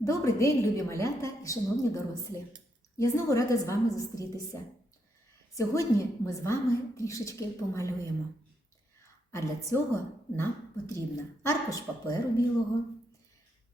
Добрий день, любі малята і шановні дорослі. Я знову рада з вами зустрітися. Сьогодні ми з вами трішечки помалюємо. А для цього нам потрібно аркуш паперу білого,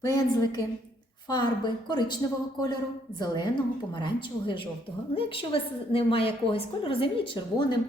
пензлики, фарби коричневого кольору, зеленого, помаранчевого і жовтого. Ну, якщо у вас немає якогось кольору, замініть червоним,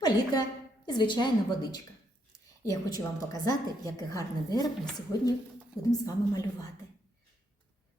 палітра і, звичайно, водичка. І я хочу вам показати, яке гарне дерево ми сьогодні будемо з вами малювати.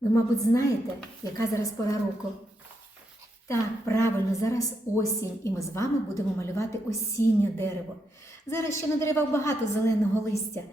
Ви, мабуть, знаєте, яка зараз пора року? Так, правильно, зараз осінь, і ми з вами будемо малювати осіннє дерево. Зараз ще на деревах багато зеленого листя,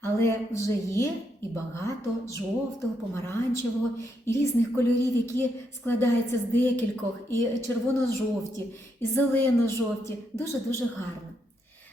але вже є і багато жовтого, помаранчевого і різних кольорів, які складаються з декількох, і червоно-жовті, і зелено-жовті. Дуже-дуже гарно.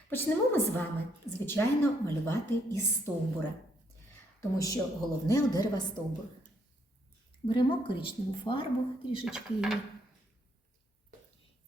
Почнемо ми з вами, звичайно, малювати із стовбура, тому що головне у дерева стовбур. Беремо коричневу фарбу, трішечки її,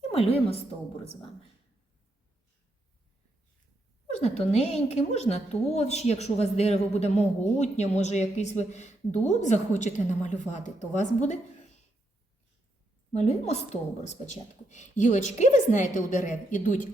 і малюємо стовбур з вами. Можна тоненький, можна товщий, якщо у вас дерево буде могутнє, може якийсь ви дуб захочете намалювати, то у вас буде. Малюємо стовбур спочатку. Гілочки, ви знаєте, у дерев ідуть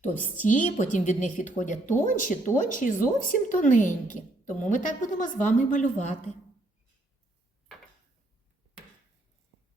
товсті, потім від них відходять тонші, тонші і зовсім тоненькі. Тому ми так будемо з вами малювати.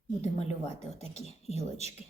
Будемо малювати отакі гілочки.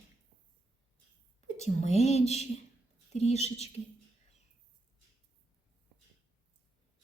Потім менші трішечки.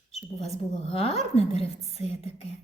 Щоб у вас було гарне деревце таке.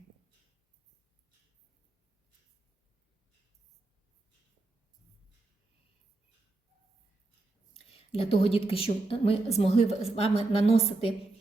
Для того, дітки, щоб ми змогли з вами наносити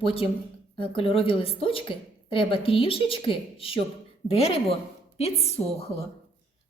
потім е, кольорові листочки, треба трішечки, щоб дерево підсохло,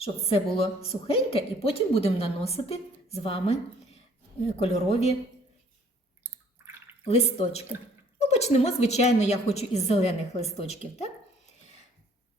щоб це було сухеньке, і потім будемо наносити з вами е, кольорові листочки. Ну, почнемо, звичайно, я хочу із зелених листочків, так?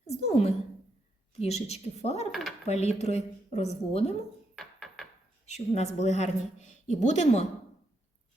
Знову ми трішечки фарби палітрою розводимо, щоб в нас були гарні. І будемо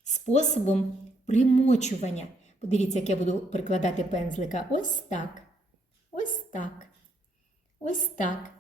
способом примочування. Подивіться, як я буду прикладати пензлика. Ось так. Ось так. Ось так.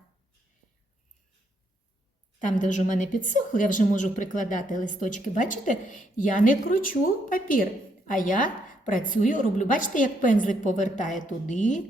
Там, де вже в мене підсохло, я вже можу прикладати листочки. Бачите, я не кручу папір, а я працюю, роблю. Бачите, як пензлик повертає туди.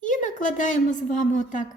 І накладаємо з вами отак.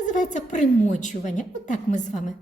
Називається примочування. Отак ми з вами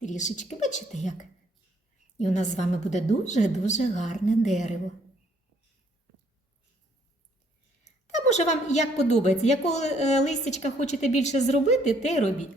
трішечки, бачите як? І у нас з вами буде дуже-дуже гарне дерево. Та може вам як подобається, якого е, листячка хочете більше зробити, те й робіть.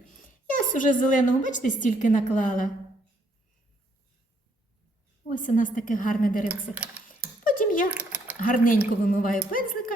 Ось уже зеленого, бачите, стільки наклала. Ось у нас таке гарне деревце. Потім я гарненько вимиваю пензлика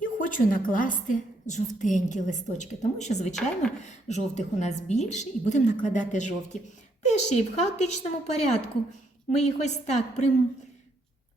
і хочу накласти жовтенькі листочки, тому що, звичайно, жовтих у нас більше, і будемо накладати жовті. Теж і в хаотичному порядку. Ми їх ось так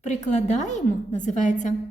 прикладаємо, називається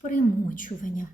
примочування.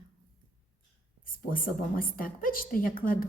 Способом ось так. Бачите, я кладу.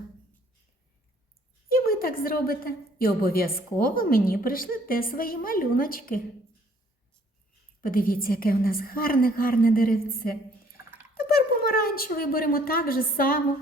І ви так зробите. І обов'язково мені прийшлете свої малюночки. Подивіться, яке у нас гарне-гарне деревце. Тепер помаранчевий беремо так же само.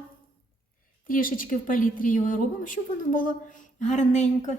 Трішечки в палітрі його робимо, щоб воно було гарненько.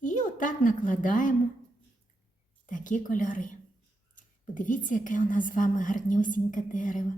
І отак накладаємо такі кольори. Подивіться, яке у нас з вами гарнюсіньке дерево.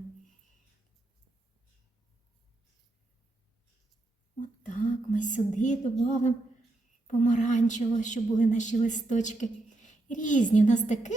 Отак ми сюди додамо помаранчево, щоб були наші листочки. Різні, у нас таке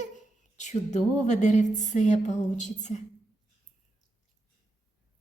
чудове деревце получиться.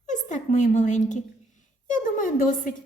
Ось так, мої маленькі. Я думаю, досить.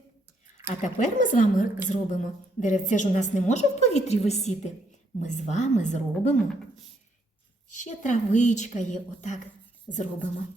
А тепер ми з вами зробимо. Деревце ж у нас не може в повітрі висіти. Ми з вами зробимо. Ще травичка є. Отак зробимо.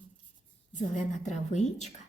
Зелена травичка.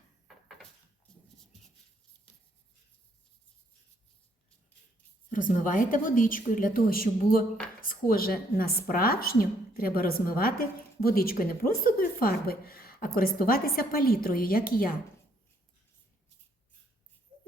Розмиваєте водичкою. Для того, щоб було схоже на справжню, треба розмивати водичкою не просто фарбою, а користуватися палітрою, як я.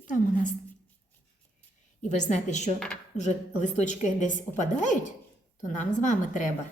Там у нас. І ви знаєте, що вже листочки десь опадають, то нам з вами треба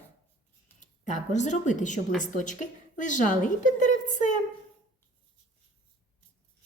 також зробити, щоб листочки лежали і під деревцем.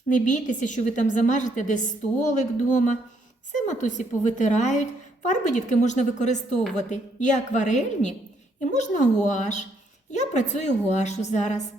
Не бійтеся, що ви там замажете десь столик вдома. Все матусі повитирають. Фарби дітки можна використовувати і акварельні, і можна гуаш. Я працюю гуашу зараз.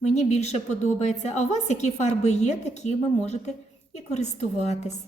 Мені більше подобається. А у вас які фарби є, такі ви можете і користуватись.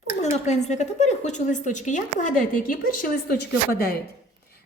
Помила пензлика, тепер я хочу листочки. Як ви гадаєте, які перші листочки опадають?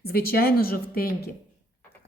Звичайно, жовтенькі.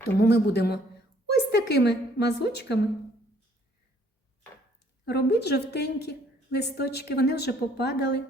Тому ми будемо ось такими мазочками робити жовтенькі листочки. Вони вже попадали,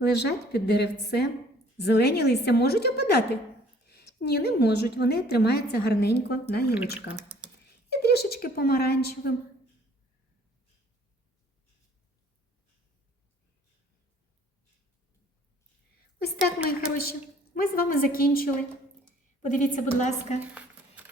лежать під деревцем. Зелені листя можуть опадати? Ні, не можуть. Вони тримаються гарненько на гілочках. І трішечки помаранчевим. Ось так, мої хороші. Ми з вами закінчили. Подивіться, будь ласка,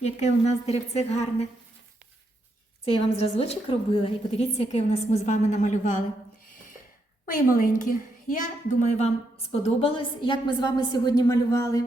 яке у нас деревце гарне. Це я вам зразочок робила, і подивіться, яке у нас ми з вами намалювали. Мої маленькі, я думаю, вам сподобалось, як ми з вами сьогодні малювали.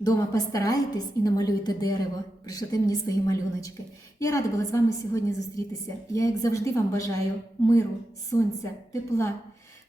Дома постарайтесь і намалюйте дерево, пришите мені свої малюночки. Я рада була з вами сьогодні зустрітися. Я, як завжди, вам бажаю миру, сонця, тепла,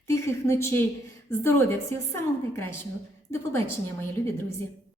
тихих ночей, здоров'я, всього самого найкращого. До побачення, мої любі друзі!